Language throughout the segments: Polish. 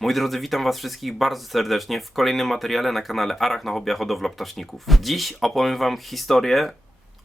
Moi drodzy, witam was wszystkich bardzo serdecznie w kolejnym materiale na kanale Arachna Hobia Hodowla Ptaszników. Dziś opowiem wam historię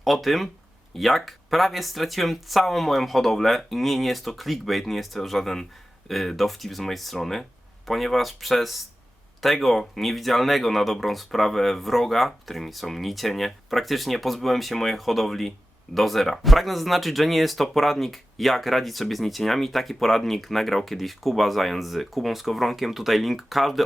o tym, jak prawie straciłem całą moją hodowlę i nie, nie jest to clickbait, nie jest to żaden y, dowcip z mojej strony, ponieważ przez tego niewidzialnego na dobrą sprawę wroga, którymi są nicienie, praktycznie pozbyłem się mojej hodowli do zera. Pragnę zaznaczyć, że nie jest to poradnik jak radzić sobie z nicieniami. Taki poradnik nagrał kiedyś Kuba Zając z Kubą Skowronkiem. Tutaj link, każdy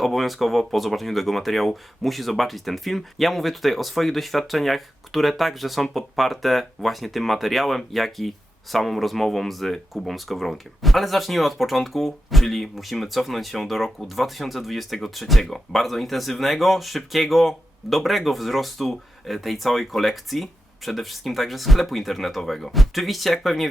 obowiązkowo po zobaczeniu tego materiału musi zobaczyć ten film. Ja mówię tutaj o swoich doświadczeniach, które także są podparte właśnie tym materiałem, jak i samą rozmową z Kubą Skowronkiem. Ale zacznijmy od początku, czyli musimy cofnąć się do roku 2023. Bardzo intensywnego, szybkiego, dobrego wzrostu e, tej całej kolekcji przede wszystkim także sklepu internetowego. Oczywiście, jak pewnie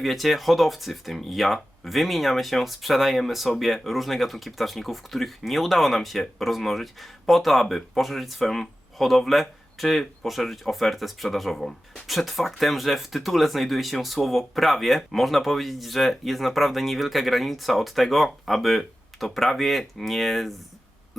wiecie, hodowcy, w tym ja, wymieniamy się, sprzedajemy sobie różne gatunki ptaszników, których nie udało nam się rozmnożyć, po to, aby poszerzyć swoją hodowlę, czy poszerzyć ofertę sprzedażową. Przed faktem, że w tytule znajduje się słowo prawie, można powiedzieć, że jest naprawdę niewielka granica od tego, aby to prawie nie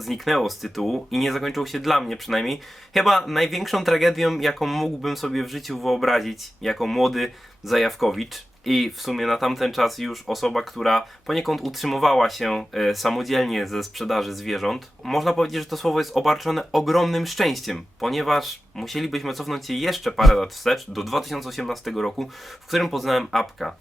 zniknęło z tytułu i nie zakończyło się dla mnie przynajmniej. Chyba największą tragedią, jaką mógłbym sobie w życiu wyobrazić jako młody Zajawkowicz i w sumie na tamten czas już osoba, która poniekąd utrzymywała się e, samodzielnie ze sprzedaży zwierząt. Można powiedzieć, że to słowo jest obarczone ogromnym szczęściem, ponieważ musielibyśmy cofnąć się jeszcze parę lat wstecz, do 2018 roku, w którym poznałem apka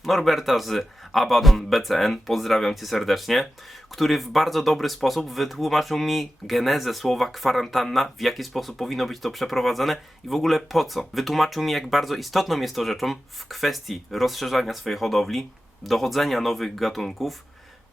Norberta z Abaddon BCN, pozdrawiam Cię serdecznie, który w bardzo dobry sposób wytłumaczył mi genezę słowa kwarantanna, w jaki sposób powinno być to przeprowadzone i w ogóle po co. Wytłumaczył mi, jak bardzo istotną jest to rzeczą w kwestii rozszerzania swojej hodowli, dochodzenia nowych gatunków,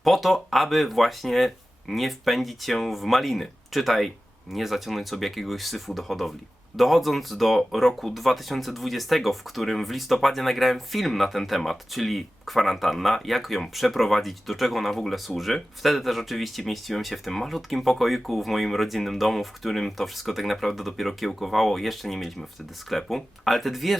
po to, aby właśnie nie wpędzić się w maliny. Czytaj, nie zaciągnąć sobie jakiegoś syfu do hodowli. Dochodząc do roku 2020, w którym w listopadzie nagrałem film na ten temat, czyli kwarantanna, jak ją przeprowadzić, do czego ona w ogóle służy. Wtedy też oczywiście mieściłem się w tym malutkim pokoiku w moim rodzinnym domu, w którym to wszystko tak naprawdę dopiero kiełkowało. Jeszcze nie mieliśmy wtedy sklepu. Ale te dwie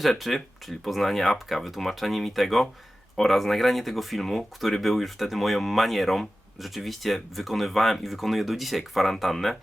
rzeczy, czyli poznanie apka, wytłumaczenie mi tego oraz nagranie tego filmu, który był już wtedy moją manierą, rzeczywiście wykonywałem i wykonuję do dzisiaj kwarantannę,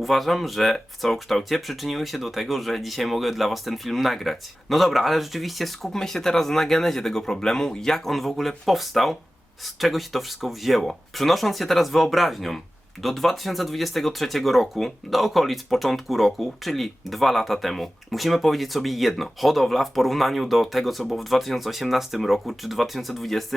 uważam, że w całokształcie przyczyniły się do tego, że dzisiaj mogę dla Was ten film nagrać. No dobra, ale rzeczywiście skupmy się teraz na genezie tego problemu, jak on w ogóle powstał, z czego się to wszystko wzięło. Przenosząc się teraz wyobraźnią do 2023 roku, do okolic początku roku, czyli dwa lata temu, musimy powiedzieć sobie jedno. Hodowla w porównaniu do tego, co było w 2018 roku czy 2020,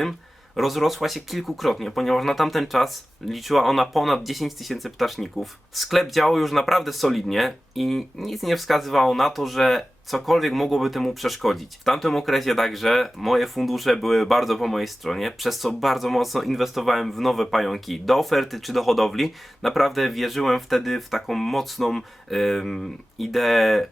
rozrosła się kilkukrotnie, ponieważ na tamten czas liczyła ona ponad 10 tysięcy ptaszników. Sklep działał już naprawdę solidnie i nic nie wskazywało na to, że cokolwiek mogłoby temu przeszkodzić. W tamtym okresie także moje fundusze były bardzo po mojej stronie, przez co bardzo mocno inwestowałem w nowe pająki do oferty czy do hodowli. Naprawdę wierzyłem wtedy w taką mocną ym, ideę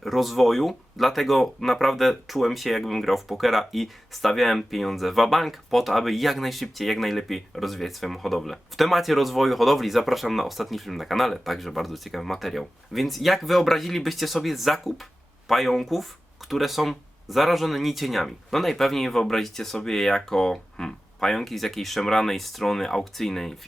rozwoju, dlatego naprawdę czułem się jakbym grał w pokera i stawiałem pieniądze w bank po to, aby jak najszybciej, jak najlepiej rozwijać swoją hodowlę. W temacie rozwoju hodowli zapraszam na ostatni film na kanale, także bardzo ciekawy materiał. Więc jak wyobrazilibyście sobie zakup pająków, które są zarażone nicieniami. No najpewniej wyobrazicie sobie jako hmm, pająki z jakiejś szemranej strony aukcyjnej w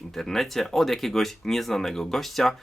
internecie od jakiegoś nieznanego gościa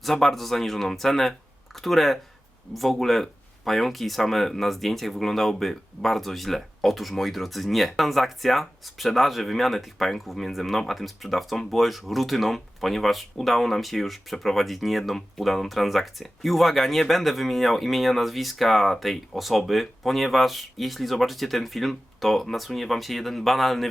za bardzo zaniżoną cenę, które w ogóle pająki same na zdjęciach wyglądałyby bardzo źle. Otóż moi drodzy, nie. Transakcja sprzedaży, wymiany tych pająków między mną a tym sprzedawcą była już rutyną, ponieważ udało nam się już przeprowadzić niejedną udaną transakcję. I uwaga, nie będę wymieniał imienia, nazwiska tej osoby, ponieważ jeśli zobaczycie ten film, to nasunie wam się jeden banalny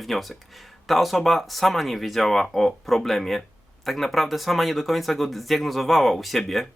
wniosek. Ta osoba sama nie wiedziała o problemie, tak naprawdę sama nie do końca go zdiagnozowała u siebie,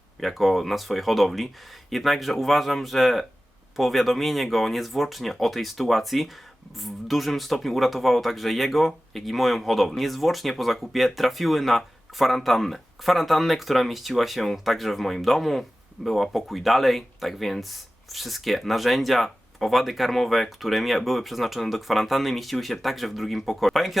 jako na swojej hodowli. Jednakże uważam, że powiadomienie go niezwłocznie o tej sytuacji w dużym stopniu uratowało także jego, jak i moją hodowlę. Niezwłocznie po zakupie trafiły na kwarantannę. Kwarantannę, która mieściła się także w moim domu, była pokój dalej, tak więc wszystkie narzędzia, owady karmowe, które były przeznaczone do kwarantanny, mieściły się także w drugim pokoju. Pająki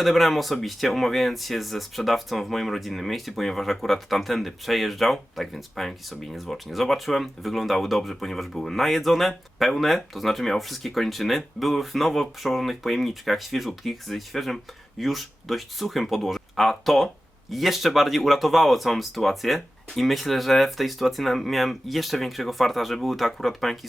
odebrałem osobiście, umawiając się ze sprzedawcą w moim rodzinnym mieście, ponieważ akurat tamtędy przejeżdżał, tak więc pająki sobie niezwłocznie zobaczyłem. Wyglądały dobrze, ponieważ były najedzone, pełne, to znaczy miały wszystkie kończyny, były w nowo przełożonych pojemniczkach, świeżutkich, z świeżym, już dość suchym podłożem. A to jeszcze bardziej uratowało całą sytuację. I myślę, że w tej sytuacji miałem jeszcze większego farta, że były to akurat pająki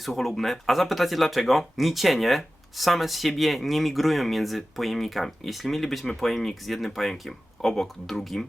sucholubne. A zapytacie dlaczego? Nicienie same z siebie nie migrują między pojemnikami. Jeśli mielibyśmy pojemnik z jednym pająkiem obok drugim,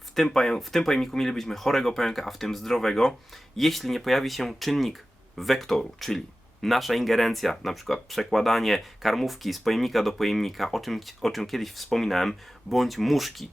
w tym, pająk, w tym pojemniku mielibyśmy chorego pająka, a w tym zdrowego, jeśli nie pojawi się czynnik wektoru, czyli nasza ingerencja, na przykład przekładanie karmówki z pojemnika do pojemnika, o czym, o czym kiedyś wspominałem, bądź muszki,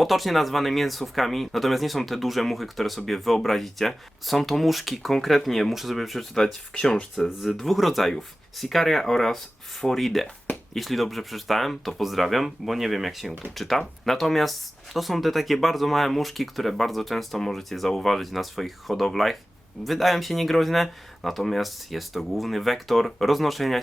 potocznie nazwane mięsówkami, natomiast nie są te duże muchy, które sobie wyobrazicie. Są to muszki konkretnie, muszę sobie przeczytać w książce, z dwóch rodzajów. Sicaria oraz Foridae. Jeśli dobrze przeczytałem, to pozdrawiam, bo nie wiem jak się tu czyta. Natomiast to są te takie bardzo małe muszki, które bardzo często możecie zauważyć na swoich hodowlach. Wydają się niegroźne, natomiast jest to główny wektor roznoszenia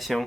się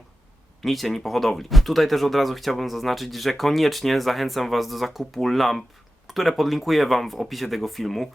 nicieni po hodowli. Tutaj też od razu chciałbym zaznaczyć, że koniecznie zachęcam Was do zakupu lamp, które podlinkuję Wam w opisie tego filmu.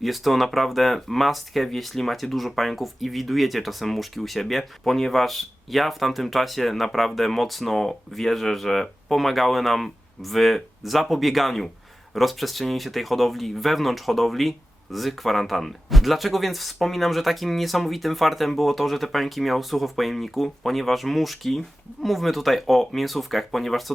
Jest to naprawdę must have, jeśli macie dużo pająków i widujecie czasem muszki u siebie, ponieważ ja w tamtym czasie naprawdę mocno wierzę, że pomagały nam w zapobieganiu rozprzestrzenieniu się tej hodowli wewnątrz hodowli z kwarantanny. Dlaczego więc wspominam, że takim niesamowitym fartem było to, że te pająki miały sucho w pojemniku? Ponieważ muszki, mówmy tutaj o mięsówkach, ponieważ co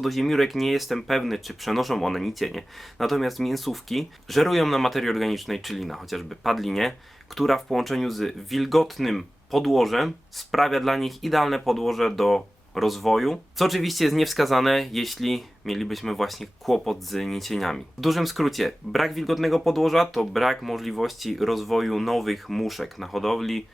do ziemiórek nie jestem pewny, czy przenoszą one nicienie. Natomiast mięsówki żerują na materii organicznej, czyli na chociażby padlinie, która w połączeniu z wilgotnym podłożem sprawia dla nich idealne podłoże do rozwoju, co oczywiście jest niewskazane, jeśli mielibyśmy właśnie kłopot z nicieniami. W dużym skrócie, brak wilgotnego podłoża to brak możliwości rozwoju nowych muszek na hodowli,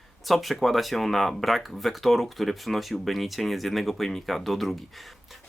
co przekłada się na brak wektoru, który przynosiłby nicienie z jednego pojemnika do drugi.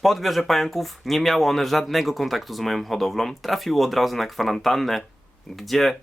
Po odbiorze pająków nie miało one żadnego kontaktu z moją hodowlą, trafiło od razu na kwarantannę, gdzie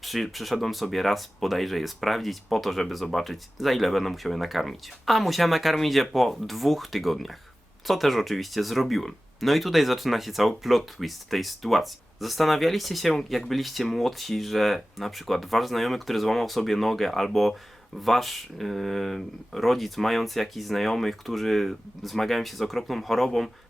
przy, przyszedłem sobie raz bodajże je sprawdzić po to, żeby zobaczyć za ile będę musiał je nakarmić. A musiałem nakarmić je po dwóch tygodniach. Co też oczywiście zrobiłem. No i tutaj zaczyna się cały plot twist tej sytuacji. Zastanawialiście się, jak byliście młodsi, że na przykład wasz znajomy, który złamał sobie nogę, albo wasz yy, rodzic, mając jakichś znajomych, którzy zmagają się z okropną chorobą,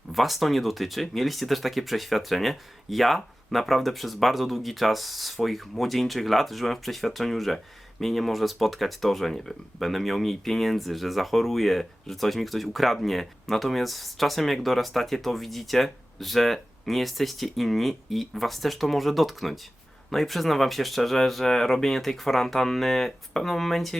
was to nie dotyczy? Mieliście też takie przeświadczenie? Ja naprawdę przez bardzo długi czas swoich młodzieńczych lat żyłem w przeświadczeniu, że mnie nie może spotkać to, że nie wiem, będę miał mniej pieniędzy, że zachoruję, że coś mi ktoś ukradnie. Natomiast z czasem jak dorastacie, to widzicie, że nie jesteście inni i was też to może dotknąć. No i przyznam wam się szczerze, że robienie tej kwarantanny w pewnym momencie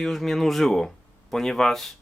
już mnie nużyło, ponieważ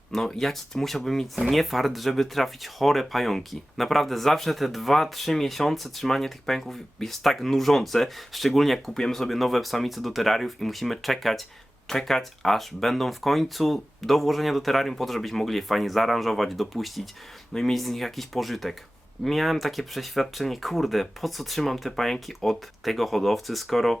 no jaki musiałbym mieć niefart, żeby trafić chore pająki. Naprawdę zawsze te 2-3 miesiące trzymania tych pająków jest tak nużące, szczególnie jak kupujemy sobie nowe samice do terrariów i musimy czekać, czekać aż będą w końcu do włożenia do terrarium po to, żebyśmy mogli je fajnie zaaranżować, dopuścić, no i mieć z nich jakiś pożytek. Miałem takie przeświadczenie, kurde, po co trzymam te pająki od tego hodowcy, skoro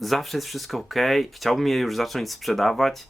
zawsze jest wszystko ok, chciałbym je już zacząć sprzedawać,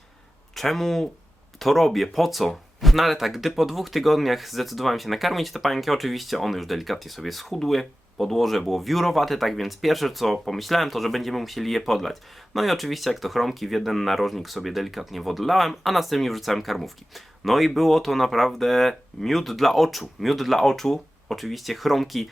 czemu to robię, po co? No ale tak, gdy po dwóch tygodniach zdecydowałem się nakarmić te pająki, oczywiście one już delikatnie sobie schudły, podłoże było wiórowate, tak więc pierwsze co pomyślałem to, że będziemy musieli je podlać. No i oczywiście jak to chromki w jeden narożnik sobie delikatnie wodlałem, a następnie wrzucałem karmówki. No i było to naprawdę miód dla oczu, miód dla oczu, oczywiście chromki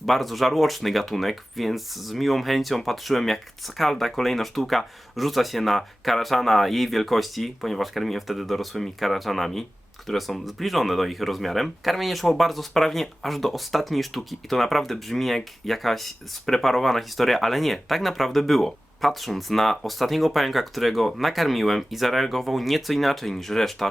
bardzo żarłoczny gatunek, więc z miłą chęcią patrzyłem jak każda kolejna sztuka rzuca się na karaczana jej wielkości, ponieważ karmiłem wtedy dorosłymi karaczanami, które są zbliżone do ich rozmiarem. Karmienie szło bardzo sprawnie aż do ostatniej sztuki i to naprawdę brzmi jak jakaś spreparowana historia, ale nie, tak naprawdę było. Patrząc na ostatniego pająka, którego nakarmiłem i zareagował nieco inaczej niż reszta,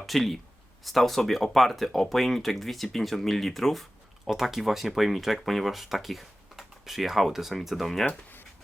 czyli stał sobie oparty o pojemniczek 250 ml, o taki właśnie pojemniczek, ponieważ takich przyjechały te samice do mnie.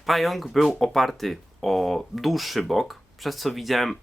Pająk był oparty o dłuższy bok, przez co widziałem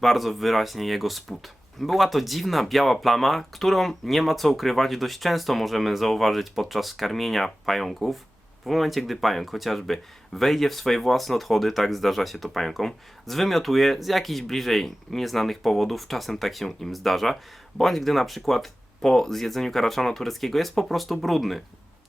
bardzo wyraźnie jego spód. Była to dziwna biała plama, którą nie ma co ukrywać, dość często możemy zauważyć podczas karmienia pająków. W momencie, gdy pająk chociażby wejdzie w swoje własne odchody, tak zdarza się to pająkom, zwymiotuje z jakichś bliżej nieznanych powodów, czasem tak się im zdarza, bądź gdy na przykład po zjedzeniu karaczana tureckiego jest po prostu brudny.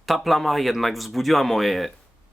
Ta plama jednak wzbudziła moje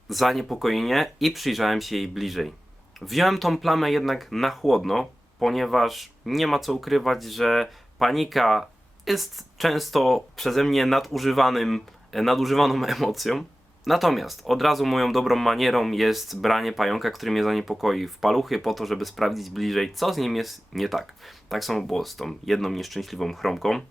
zaniepokojenie i przyjrzałem się jej bliżej. Wziąłem tą plamę jednak na chłodno, ponieważ nie ma co ukrywać, że panika jest często przeze mnie nadużywanym, nadużywaną emocją. Natomiast od razu moją dobrą manierą jest branie pająka, który mnie zaniepokoi w paluchy po to, żeby sprawdzić bliżej, co z nim jest nie tak. Tak samo było z tą jedną nieszczęśliwą chromką,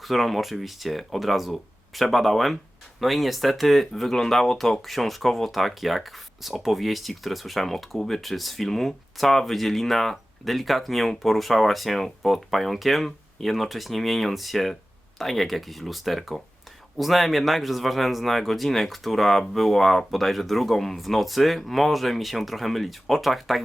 którą oczywiście od razu przebadałem. No i niestety wyglądało to książkowo tak, jak z opowieści, które słyszałem od Kuby czy z filmu. Cała wydzielina delikatnie poruszała się pod pająkiem, jednocześnie mieniąc się tak jak jakieś lusterko. Uznałem jednak, że zważając na godzinę, która była bodajże drugą w nocy, może mi się trochę mylić w oczach, tak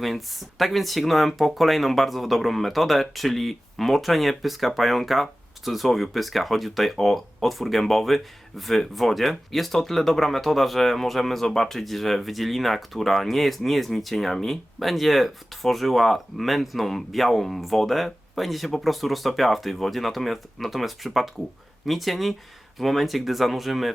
więc, tak więc sięgnąłem po kolejną bardzo dobrą metodę, czyli moczenie pyska pająka, w cudzysłowie pyska, chodzi tutaj o otwór gębowy w wodzie. Jest to o tyle dobra metoda, że możemy zobaczyć, że wydzielina, która nie jest, nie jest nicieniami, będzie tworzyła mętną, białą wodę, będzie się po prostu roztopiała w tej wodzie, natomiast, natomiast w przypadku nicieni w momencie, gdy zanurzymy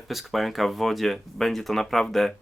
pysk pająka w wodzie, będzie to naprawdę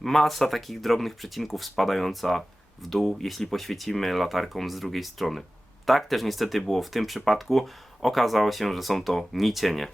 masa takich drobnych przecinków spadająca w dół, jeśli poświecimy latarką z drugiej strony. Tak też niestety było w tym przypadku. Okazało się, że są to nicienie.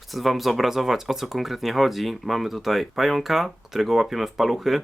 Chcę Wam zobrazować o co konkretnie chodzi. Mamy tutaj pająka, którego łapiemy w paluchy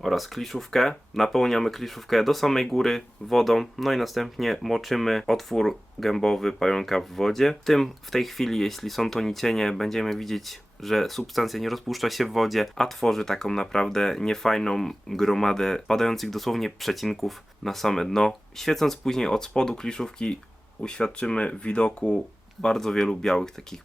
oraz kliszówkę. Napełniamy kliszówkę do samej góry wodą, no i następnie moczymy otwór gębowy pająka w wodzie. W tym w tej chwili, jeśli są to nicienie, będziemy widzieć że substancja nie rozpuszcza się w wodzie, a tworzy taką naprawdę niefajną gromadę padających dosłownie przecinków na same dno. Świecąc później od spodu kliszówki uświadczymy widoku bardzo wielu białych takich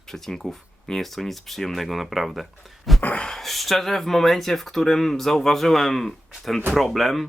przecinków. Nie jest to nic przyjemnego naprawdę. Szczerze, w momencie, w którym zauważyłem ten problem,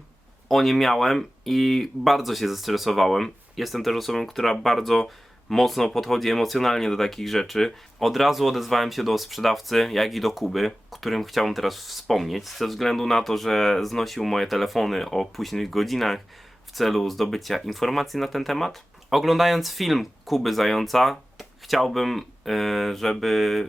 o nie miałem i bardzo się zestresowałem. Jestem też osobą, która bardzo mocno podchodzi emocjonalnie do takich rzeczy. Od razu odezwałem się do sprzedawcy, jak i do Kuby, którym chciałem teraz wspomnieć, ze względu na to, że znosił moje telefony o późnych godzinach w celu zdobycia informacji na ten temat. Oglądając film Kuby Zająca, chciałbym, yy, żeby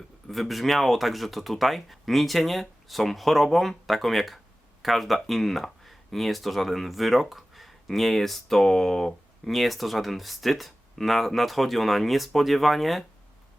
wybrzmiało także to tutaj. Nicienie są chorobą, taką jak każda inna. Nie jest to żaden wyrok, nie jest to, nie jest to żaden wstyd. Na, nadchodzi ona niespodziewanie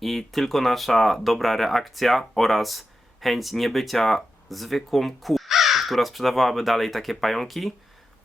i tylko nasza dobra reakcja oraz chęć niebycia zwykłą ku, która sprzedawałaby dalej takie pająki,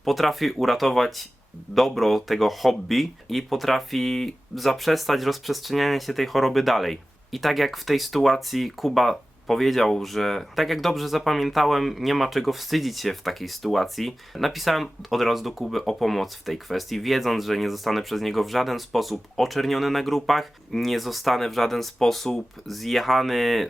potrafi uratować dobro tego hobby i potrafi zaprzestać rozprzestrzeniania się tej choroby dalej. I tak jak w tej sytuacji Kuba powiedział, że tak jak dobrze zapamiętałem, nie ma czego wstydzić się w takiej sytuacji. Napisałem od razu do Kuby o pomoc w tej kwestii, wiedząc, że nie zostanę przez niego w żaden sposób oczerniony na grupach, nie zostanę w żaden sposób zjechany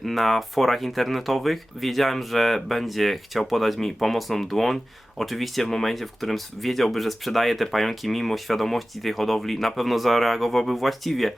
na forach internetowych. Wiedziałem, że będzie chciał podać mi pomocną dłoń. Oczywiście w momencie, w którym wiedziałby, że sprzedaje te pająki mimo świadomości tej hodowli, na pewno zareagowałby właściwie.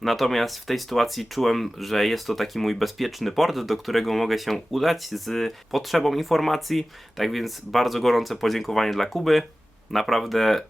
Natomiast w tej sytuacji czułem, że jest to taki mój bezpieczny port, do którego mogę się udać z potrzebą informacji. Tak więc bardzo gorące podziękowanie dla Kuby. Naprawdę,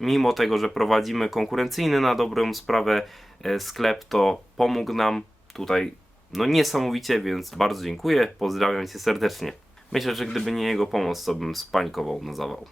mimo tego, że prowadzimy konkurencyjny na dobrą sprawę e, sklep, to pomógł nam tutaj no niesamowicie, więc bardzo dziękuję. Pozdrawiam cię serdecznie. Myślę, że gdyby nie jego pomoc, to bym spanikował na zawał.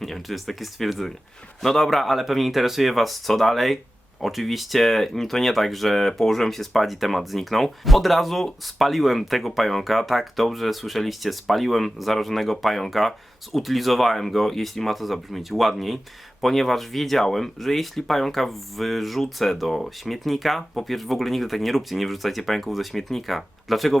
Nie wiem, czy jest takie stwierdzenie. No dobra, ale pewnie interesuje Was, co dalej. Oczywiście to nie tak, że położyłem się spać i temat zniknął. Od razu spaliłem tego pająka, tak dobrze słyszeliście, spaliłem zarażonego pająka, zutylizowałem go, jeśli ma to zabrzmieć ładniej, ponieważ wiedziałem, że jeśli pająka wyrzucę do śmietnika, po pierwsze w ogóle nigdy tak nie róbcie, nie wrzucajcie pająków do śmietnika. Dlaczego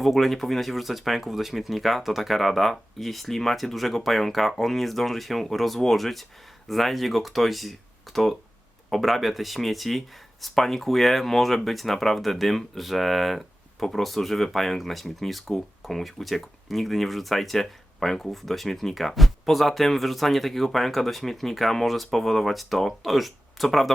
w ogóle nie powinno się wrzucać pająków do śmietnika? To taka rada. Jeśli macie dużego pająka, on nie zdąży się rozłożyć, znajdzie go ktoś, kto obrabia te śmieci, spanikuje, może być naprawdę dym, że po prostu żywy pająk na śmietnisku komuś uciekł. Nigdy nie wrzucajcie pająków do śmietnika. Poza tym wyrzucanie takiego pająka do śmietnika może spowodować to, to już co prawda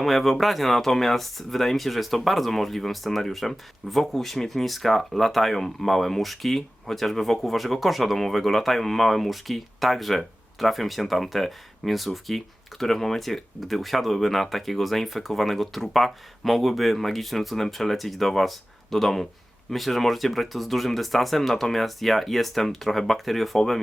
moja wyobraźnia, natomiast wydaje mi się, że jest to bardzo możliwym scenariuszem. Wokół śmietniska latają małe muszki, chociażby wokół waszego kosza domowego latają małe muszki, także trafią się tam te mięsówki które w momencie, gdy usiadłyby na takiego zainfekowanego trupa, mogłyby magicznym cudem przelecieć do Was, do domu. Myślę, że możecie brać to z dużym dystansem, natomiast ja jestem trochę bakteriofobem,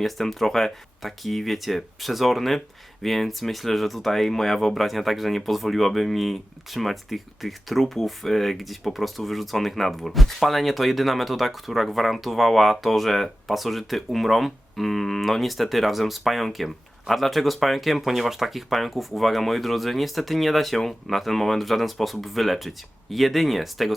jestem trochę taki, wiecie, przezorny, więc myślę, że tutaj moja wyobraźnia także nie pozwoliłaby mi trzymać tych, tych trupów e, gdzieś po prostu wyrzuconych na dwór. Spalenie to jedyna metoda, która gwarantowała to, że pasożyty umrą, no niestety razem z pająkiem. A dlaczego z pająkiem? Ponieważ takich pająków, uwaga moi drodzy, niestety nie da się na ten moment w żaden sposób wyleczyć. Jedynie z tego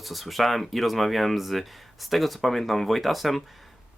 co słyszałem i rozmawiałem z, z tego co pamiętam Wojtasem,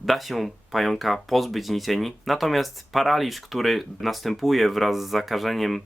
da się pająka pozbyć nicieni, natomiast paraliż, który następuje wraz z zakażeniem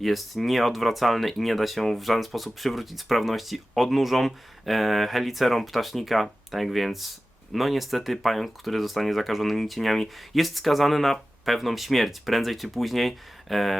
jest nieodwracalny i nie da się w żaden sposób przywrócić sprawności odnóżą, e, helicerom ptasznika, tak więc no niestety pająk, który zostanie zakażony nicieniami jest skazany na pewną śmierć prędzej czy później,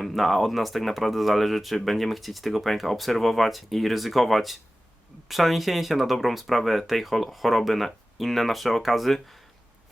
no a od nas tak naprawdę zależy czy będziemy chcieć tego pająka obserwować i ryzykować przeniesienie się na dobrą sprawę tej cho- choroby na inne nasze okazy,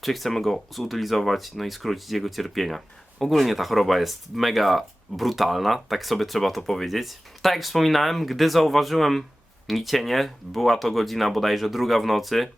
czy chcemy go zutylizować, no i skrócić jego cierpienia. Ogólnie ta choroba jest mega brutalna, tak sobie trzeba to powiedzieć. Tak jak wspominałem, gdy zauważyłem nicienie, była to godzina bodajże druga w nocy,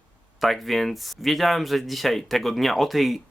tak więc wiedziałem, że dzisiaj, tego dnia, o tej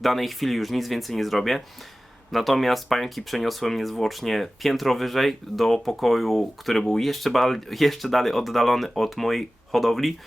danej chwili już nic więcej nie zrobię. Natomiast pająki przeniosłem niezwłocznie piętro wyżej do pokoju, który był jeszcze, jeszcze dalej oddalony od mojej hodowli.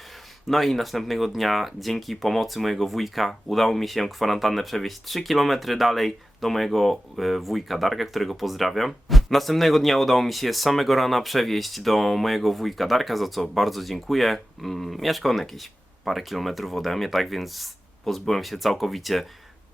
No i następnego dnia, dzięki pomocy mojego wujka, udało mi się kwarantannę przewieźć 3 km dalej do mojego e, wujka Darka, którego pozdrawiam. Następnego dnia udało mi się samego rana przewieźć do mojego wujka Darka, za co bardzo dziękuję. Mm, Mieszka on jakieś parę kilometrów ode mnie, tak więc pozbyłem się całkowicie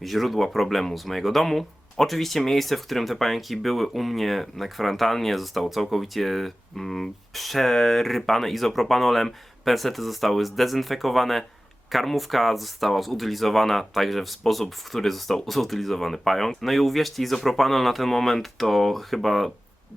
źródła problemu z mojego domu. Oczywiście miejsce, w którym te pająki były u mnie na kwarantannie zostało całkowicie mm, przerypane izopropanolem, pensety zostały zdezynfekowane, karmówka została zutylizowana także w sposób, w który został zutylizowany pająk. No i uwierzcie, izopropanol na ten moment to chyba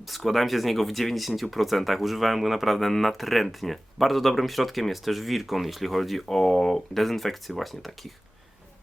składałem się z niego w 90%, używałem go naprawdę natrętnie. Bardzo dobrym środkiem jest też Wirkon, jeśli chodzi o dezynfekcję właśnie takich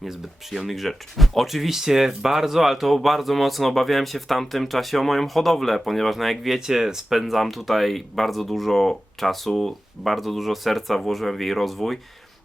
niezbyt przyjemnych rzeczy. Oczywiście bardzo, ale to bardzo mocno obawiałem się w tamtym czasie o moją hodowlę, ponieważ no jak wiecie spędzam tutaj bardzo dużo czasu, bardzo dużo serca włożyłem w jej rozwój.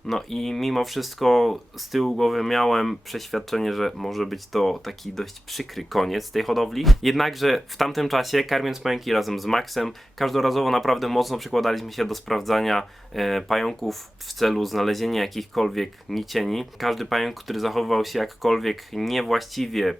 No i mimo wszystko z tyłu głowy miałem przeświadczenie, że może być to taki dość przykry koniec tej hodowli. Jednakże w tamtym czasie, karmiąc pająki razem z Maxem, każdorazowo naprawdę mocno przykładaliśmy się do sprawdzania e, pająków w celu znalezienia jakichkolwiek nicieni. Każdy pająk, który zachowywał się jakkolwiek niewłaściwie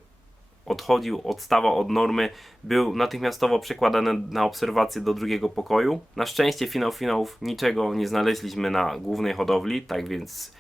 odchodził, odstawał od normy, był natychmiastowo przekładany na obserwację do drugiego pokoju. Na szczęście finał finałów niczego nie znaleźliśmy na głównej hodowli, tak więc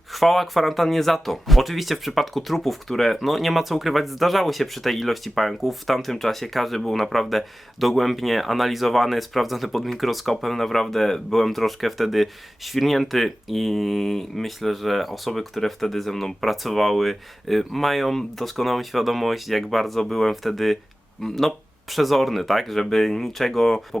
chwała kwarantannie za to. Oczywiście w przypadku trupów, które no nie ma co ukrywać, zdarzały się przy tej ilości pająków, w tamtym czasie każdy był naprawdę dogłębnie analizowany, sprawdzony pod mikroskopem, naprawdę byłem troszkę wtedy świrnięty i myślę, że osoby, które wtedy ze mną pracowały, y, mają doskonałą świadomość, jak bardzo byłem wtedy, no przezorny, tak, żeby niczego po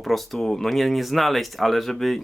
prostu, no nie, nie znaleźć, ale żeby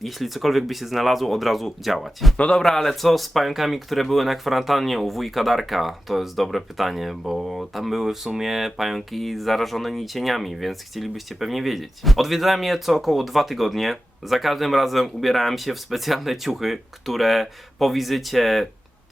jeśli cokolwiek by się znalazło, od razu działać. No dobra, ale co z pająkami, które były na kwarantannie u wujka Darka? To jest dobre pytanie, bo tam były w sumie pająki zarażone nicieniami, więc chcielibyście pewnie wiedzieć. Odwiedzałem je co około dwa tygodnie. Za każdym razem ubierałem się w specjalne ciuchy, które po wizycie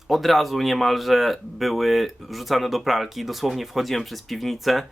od razu niemalże były wrzucane do pralki. Dosłownie wchodziłem przez piwnicę,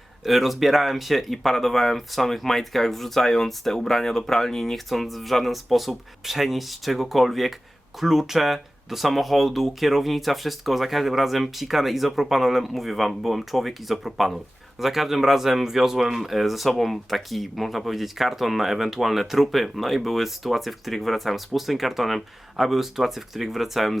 rozbierałem się i paradowałem w samych majtkach, wrzucając te ubrania do pralni, nie chcąc w żaden sposób przenieść czegokolwiek. Klucze do samochodu, kierownica, wszystko za każdym razem psikane izopropanolem. Mówię wam, byłem człowiek izopropanol. Za każdym razem wiozłem e, ze sobą taki, można powiedzieć, karton na ewentualne trupy. No i były sytuacje, w których wracałem z pustym kartonem, a były sytuacje, w których wracałem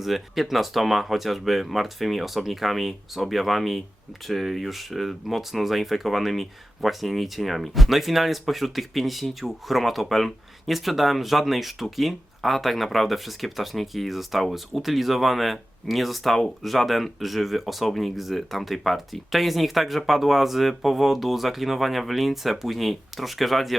z 15 chociażby martwymi osobnikami, z objawami, czy już y, mocno zainfekowanymi właśnie nicieniami. No i finalnie spośród tych 50 chromatopelm nie sprzedałem żadnej sztuki, a tak naprawdę wszystkie ptaszniki zostały zutylizowane, nie został żaden żywy osobnik z tamtej partii. Część z nich także padła z powodu zaklinowania w lince, później troszkę rzadziej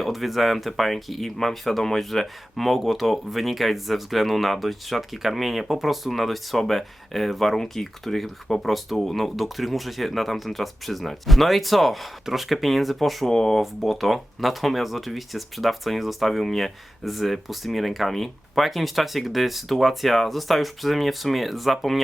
odwiedzałem te pająki i mam świadomość, że mogło to wynikać ze względu na dość rzadkie karmienie, po prostu na dość słabe e, warunki, których po prostu, no, do których muszę się na tamten czas przyznać. No i co? Troszkę pieniędzy poszło w błoto, natomiast oczywiście sprzedawca nie zostawił mnie z pustymi rękami. Po jakimś czasie, gdy sytuacja została już przeze mnie w sumie zapomniana,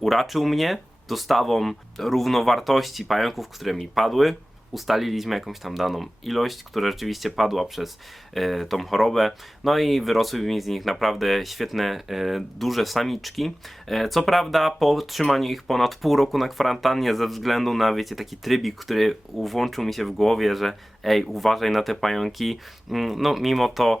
uraczył mnie dostawą równowartości pająków, które mi padły. Ustaliliśmy jakąś tam daną ilość, która rzeczywiście padła przez e, tą chorobę. No i wyrosły mi z nich naprawdę świetne, e, duże samiczki. E, co prawda, po trzymaniu ich ponad pół roku na kwarantannie, ze względu na, wiecie, taki trybik, który włączył mi się w głowie, że ej, uważaj na te pająki. Mm, No, mimo to,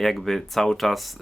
jakby cały czas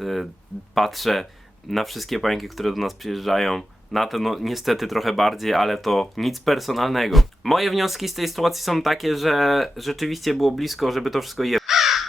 patrzę na wszystkie pająki, które do nas przyjeżdżają. Na te no niestety trochę bardziej, ale to nic personalnego. Moje wnioski z tej sytuacji są takie, że rzeczywiście było blisko, żeby to wszystko je.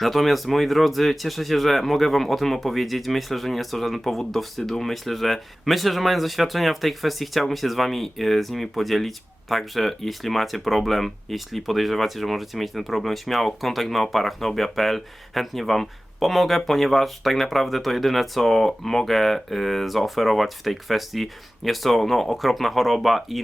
Natomiast moi drodzy, cieszę się, że mogę wam o tym opowiedzieć. Myślę, że nie jest to żaden powód do wstydu. Myślę, że myślę, że mając doświadczenia w tej kwestii, chciałbym się z wami e, z nimi podzielić. Także jeśli macie problem, jeśli podejrzewacie, że możecie mieć ten problem, śmiało kontakt na oparachnobia.pl. Chętnie wam pomogę, ponieważ tak naprawdę to jedyne co mogę y, zaoferować w tej kwestii jest to no, okropna choroba i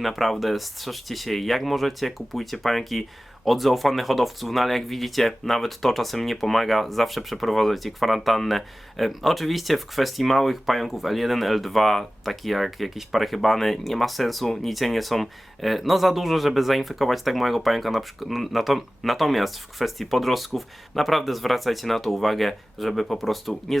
naprawdę strzeżcie się jak możecie, kupujcie pająki od zaufanych hodowców, no ale jak widzicie, nawet to czasem nie pomaga, zawsze przeprowadzajcie kwarantannę. E, oczywiście w kwestii małych pająków L1, L2, takie jak jakieś parechybany, nie ma sensu, nicienie są e, no za dużo, żeby zainfekować tak małego pająka na przykład. Nato, natomiast w kwestii podrostków, naprawdę zwracajcie na to uwagę, żeby po prostu nie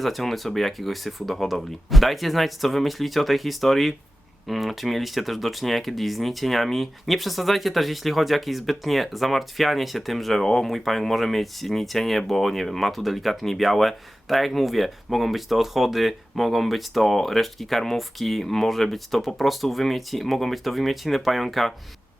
zaciągnąć sobie jakiegoś syfu do hodowli. Dajcie znać, co wy myślicie o tej historii. Mm, Czy mieliście też do czynienia kiedyś z nicieniami? Nie przesadzajcie też, jeśli chodzi o jakieś zbytnie zamartwianie się tym, że o, mój pająk może mieć nicienie, bo nie wiem, ma tu delikatnie białe. Tak jak mówię, mogą być to odchody, mogą być to resztki karmówki, może być to po prostu wymieci, mogą być to wymieciny pająka.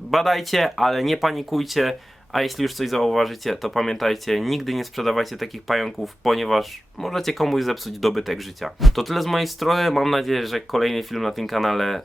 Badajcie, ale nie panikujcie. A jeśli już coś zauważycie, to pamiętajcie, nigdy nie sprzedawajcie takich pająków, ponieważ możecie komuś zepsuć dobytek życia. To tyle z mojej strony. Mam nadzieję, że kolejny film na tym kanale e,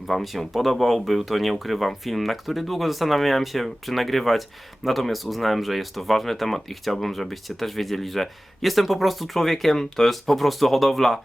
Wam się podobał. Był to, nie ukrywam, film, na który długo zastanawiałem się, czy nagrywać. Natomiast uznałem, że jest to ważny temat i chciałbym, żebyście też wiedzieli, że jestem po prostu człowiekiem, to jest po prostu hodowla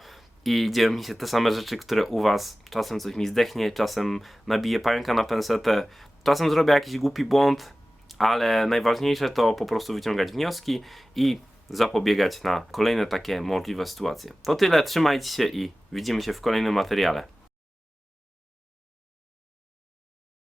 i dzieją mi się te same rzeczy, które u was. Czasem coś mi zdechnie, czasem nabiję pająka na pensetę, czasem zrobię jakiś głupi błąd, ale najważniejsze to po prostu wyciągać wnioski i zapobiegać na kolejne takie możliwe sytuacje. To tyle, trzymajcie się i widzimy się w kolejnym materiale.